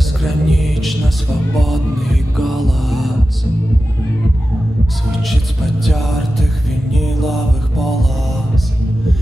Безгранично свободный голос. Звучит с потертых виниловых полос.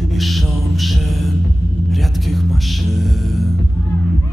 И шум шин редких машин.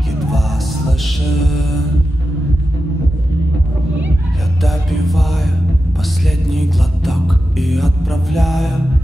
Едва слышен. Я допиваю последний глоток И отправляю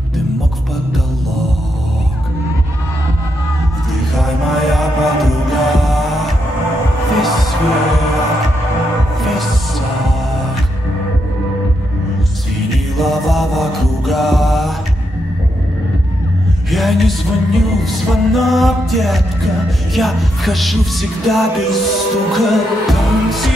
Я не звоню в звонок, детка. Я вхожу всегда без стука. Танцуй,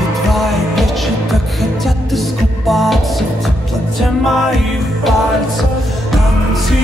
и твои плечи так хотят искупаться В теплоте моих пальцев. Танцуй,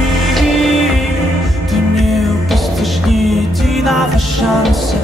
ты не упустишь ни единого шанса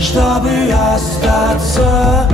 Чтобы остаться.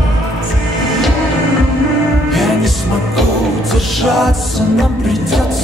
Я не смогу удержаться, нам придется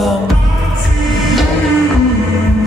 пространством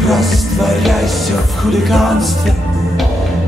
Растворяйся в хулиганстве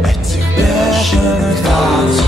этих бешеных танцев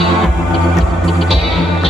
Wow, wow,